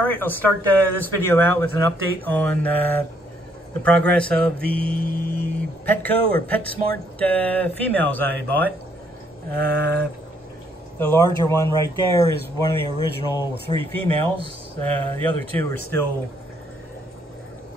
All right, I'll start uh, this video out with an update on uh, the progress of the Petco or PetSmart uh, females I bought. Uh, the larger one right there is one of the original three females. Uh, the other two are still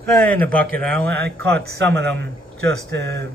in the bucket. I, only, I caught some of them just to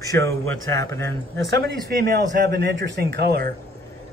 show what's happening. Now, some of these females have an interesting color.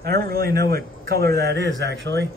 I don't really know what color that is actually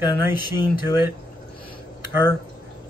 got a nice sheen to it, her,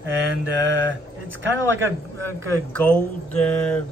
and uh, it's kind of like a, like a gold uh,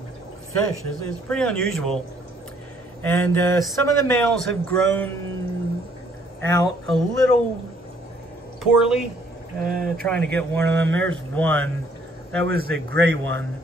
fish. It's, it's, pretty unusual. And uh, some of the males have grown out a little poorly. Uh, trying to get one of them. There's one. That was the gray one.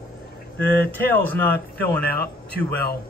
The tail's not filling out too well,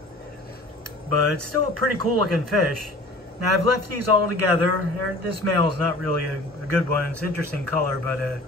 but it's still a pretty cool looking fish. Now I've left these all together. This male is not really a, good one. It's interesting color, but a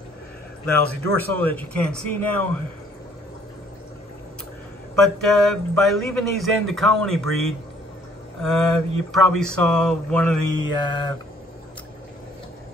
lousy dorsal that you can't see now. But uh, by leaving these in the colony breed, uh, you probably saw one of the uh,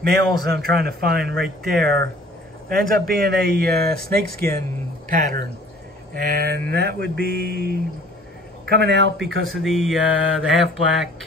males I'm trying to find right there. It ends up being a uh, snakeskin pattern. And that would be coming out because of the, uh, the half black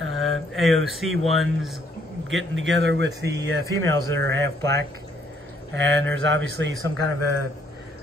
uh, AOC ones getting together with the uh, females that are half black. And there's obviously some kind of a,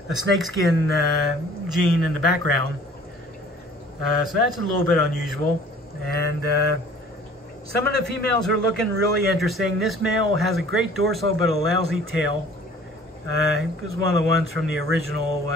a snakeskin uh, gene in the background. Uh, so that's a little bit unusual. And uh, some of the females are looking really interesting. This male has a great dorsal but a lousy tail. Uh, it was one of the ones from the original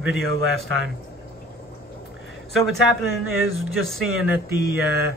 video last time. So what's happening is just seeing that the uh,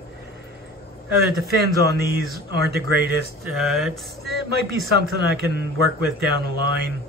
that the fins on these aren't the greatest. Uh, it might be something I can work with down the line.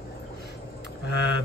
Uh,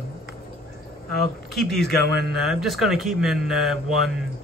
I'll keep these going. I'm just going to keep them in uh, one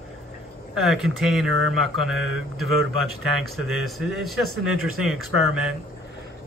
uh, container. I'm not going to devote a bunch of tanks to this. It's just an interesting experiment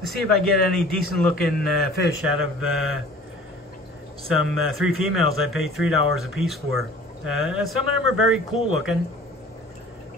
to see if I get any decent looking uh, fish out of some three females I paid $3 a piece for. some of them are very cool looking.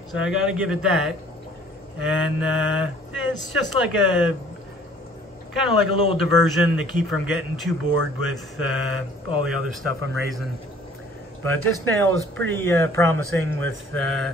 So I got to give it that and uh, it's just like a kind of like a little diversion to keep from getting too bored with uh, all the other stuff I'm raising. But this male is pretty uh, promising with uh,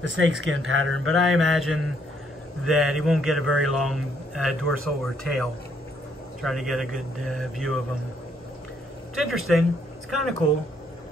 the snakeskin pattern, but I imagine that he won't get a very long uh, dorsal or tail. Try to get a good uh, view of him. It's interesting. It's kind of cool.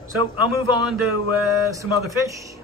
So I'll move on to some other fish.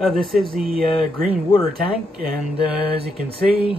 Uh, this is the uh, green water tank and uh, as you can see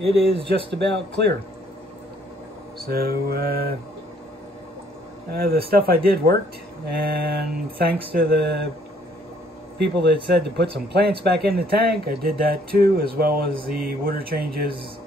it is just about clear. So uh, uh, the stuff I did worked and thanks to the people that said to put some plants back in the tank I did that too as well as the water changes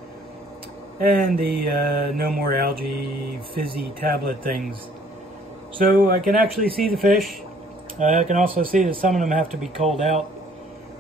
and the uh, no more algae fizzy tablet things. So I can actually see the fish uh, I can also see that some of them have to be cold out,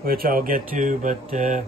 which I'll get to, but uh,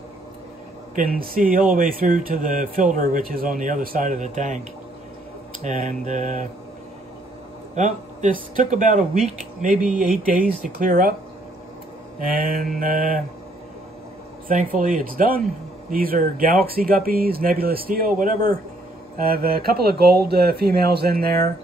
can see all the way through to the filter, which is on the other side of the tank. And, uh, well, this took about a week, maybe eight days to clear up. And uh, thankfully it's done. These are galaxy guppies, nebula steel, whatever. I have a couple of gold uh, females in there.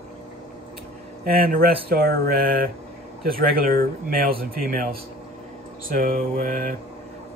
And the rest are just regular males and females. So, uh,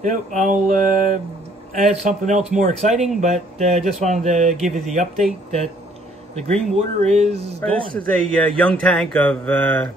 yep, I'll uh, add something else more exciting, but uh, just wanted to give you the update that the green water is right, This is a uh, young tank of uh,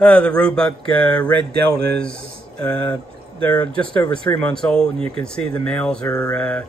uh, the Roebuck Red Deltas. they're just over three months old, and you can see the males are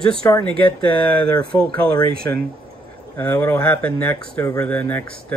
just starting to get their full coloration. what will happen next over the next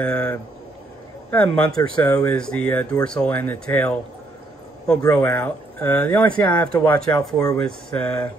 a month or so is the uh, dorsal and the tail will grow out. Uh, the only thing I have to watch out for with uh,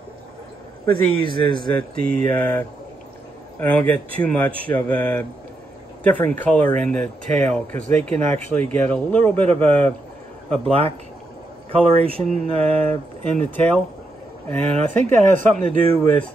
with these is that the uh, I don't get too much of a different color in the tail because they can actually get a little bit of a, a black coloration uh, in the tail and I think that has something to do with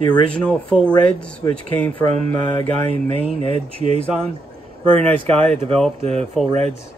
the original full reds which came from a guy in Maine, Ed Chiazon very nice guy that developed the full reds.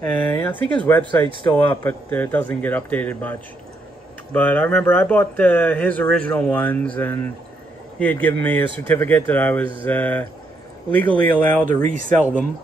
And I think his website's still up, but it doesn't get updated much. But I remember I bought uh, his original ones and he had given me a certificate that I was uh, legally allowed to resell them.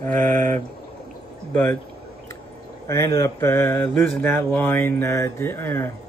Uh, but I ended up uh, losing that line uh,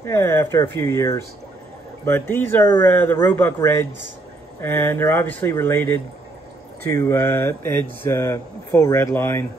uh, after a few years. But these are the Roebuck Reds and they're obviously related to Ed's full red line.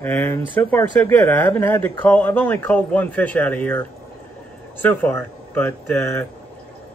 And so far so good. I haven't had to call, I've only called one fish out of here so far, but uh,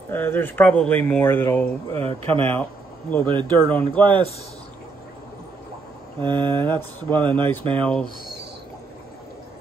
uh, there's probably more that'll uh, come out. A little bit of dirt on the glass. And that's one of the nice males.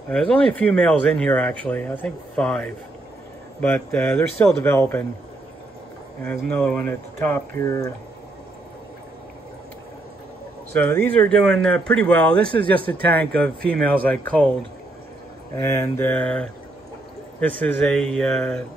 Uh, there's only a few males in here actually, I think five. But uh, they're still developing. there's another one at the top here. So these are doing uh, pretty well. This is just a tank of females I culled. And uh, this is a uh,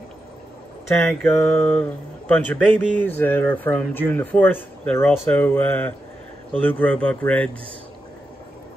tank of a bunch of babies that are from June the 4th. That are also uh, Luke Roebuck Reds.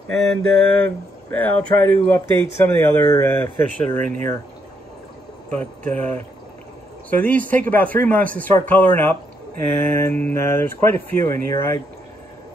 And uh, I'll try to update some of the other uh, fish that are in here. But, so these take about three months to start coloring up. And there's quite a few in here. I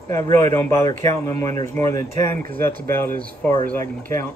I really don't bother counting them when there's more than 10 because that's about as far as I can count.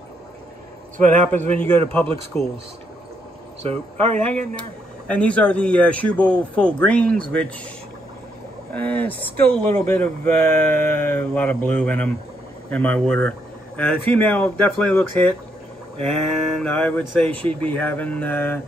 That's what happens when you go to public schools. So, all right, hang in there. And these are the uh, Shubel full greens, which uh, still a little bit of uh, a lot of blue in them in my water. Uh, the female definitely looks hit, and I would say she'd be having uh,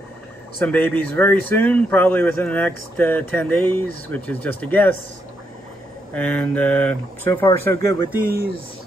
some babies very soon, probably within the next uh, 10 days, which is just a guess. And uh, so far so good with these.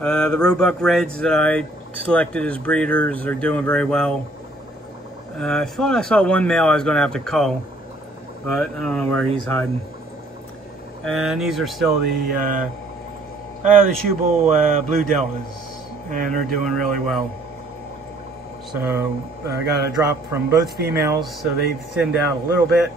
Uh, the Roebuck Reds that I selected as breeders are doing very well. Uh, I thought I saw one male I was going to have to cull, but I don't know where he's hiding. And these are still the uh, uh, the Shubel uh, Blue Deltas, and they're doing really well. So I got a drop from both females, so they've thinned out a little bit.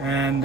And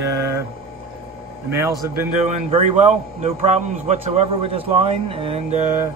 the males have been doing very well, no problems whatsoever with this line, and uh,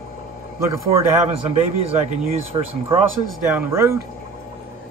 looking forward to having some babies I can use for some crosses down the road.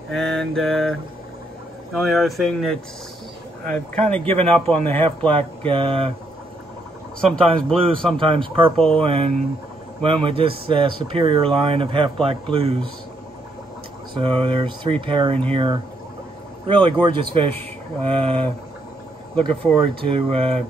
And uh, the only other thing that's, I've kind of given up on the half black, uh, sometimes blue, sometimes purple, and went with this uh, superior line of half black blues. So there's three pair in here. Really gorgeous fish. Uh, looking forward to uh,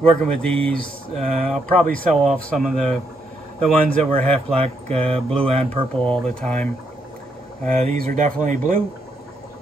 working with these. Uh, I'll probably sell off some of the the ones that were half black, uh, blue and purple all the time. Uh, these are definitely blue,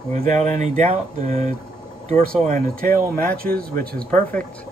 without any doubt. The dorsal and the tail matches, which is perfect.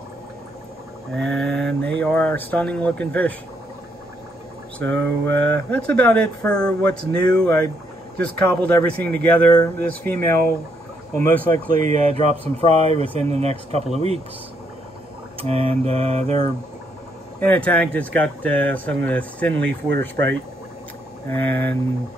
And they are stunning looking fish. So uh, that's about it for what's new. I just cobbled everything together. This female will most likely uh, drop some fry within the next couple of weeks. And uh, they're in a tank that's got uh, some of the thin leaf water sprite. And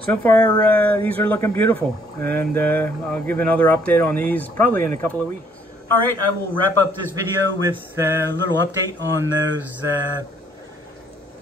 so far, uh, these are looking beautiful. And uh, I'll give another update on these probably in a couple of weeks. All right, I will wrap up this video with a little update on those uh,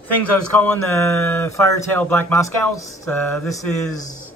things I was calling the Firetail Black Moscows. this is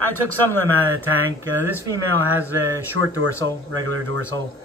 I took some of them out of the tank. Uh, this female has a short dorsal, regular dorsal,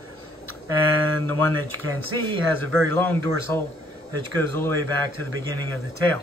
and the one that you can see has a very long dorsal that goes all the way back to the beginning of the tail.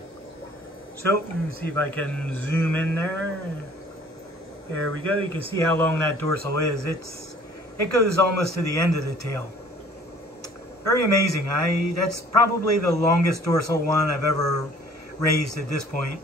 So, let me see if I can zoom in there. There we go. You can see how long that dorsal is. It's It goes almost to the end of the tail. Very amazing. I That's probably the longest dorsal one I've ever raised at this point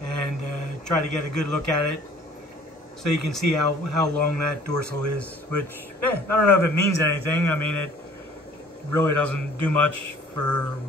and uh, try to get a good look at it so you can see how, how long that dorsal is, which, eh, I don't know if it means anything. I mean, it really doesn't do much for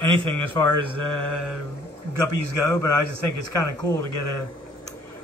anything as far as uh, guppies go, but I just think it's kind of cool to get a,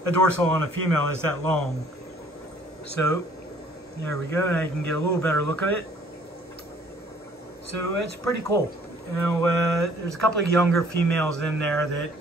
a dorsal on a female that's that long. So, there we go, now you can get a little better look at it. So, it's pretty cool. You know, uh, there's a couple of younger females in there that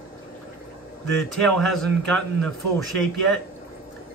the tail hasn't gotten the full shape yet,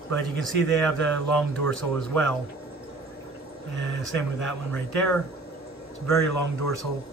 but you can see they have the long dorsal as well. And same with that one right there. It's very long dorsal.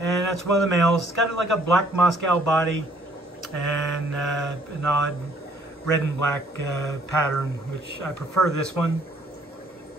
And that's one of the males. It's got like a black Moscow body. and uh, an odd red and black uh, pattern, which I prefer this one.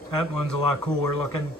That one's a lot cooler looking.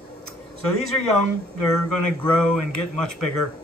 So these are young. They're going to grow and get much bigger.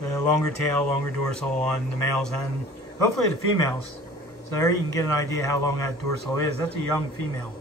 The longer tail, longer dorsal on the males and hopefully the females. So there you can get an idea how long that dorsal is. That's a young female.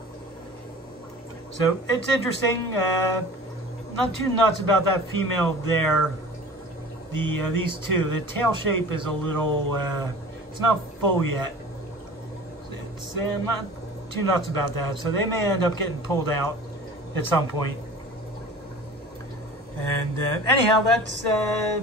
So it's interesting. Uh, not too nuts about that female there. The uh, these two, the tail shape is a little. Uh, it's not full yet. It's uh, not too nuts about that. So they may end up getting pulled out at some point. And uh, anyhow, that's uh,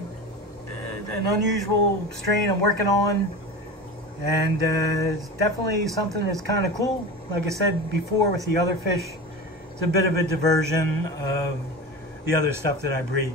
an unusual strain I'm working on. And uh, it's definitely something that's kind of cool. Like I said before with the other fish, it's a bit of a diversion of the other stuff that I breed.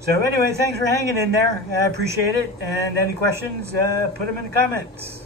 So anyway, thanks for hanging in there. I appreciate it. And any questions, uh, put them in the comments.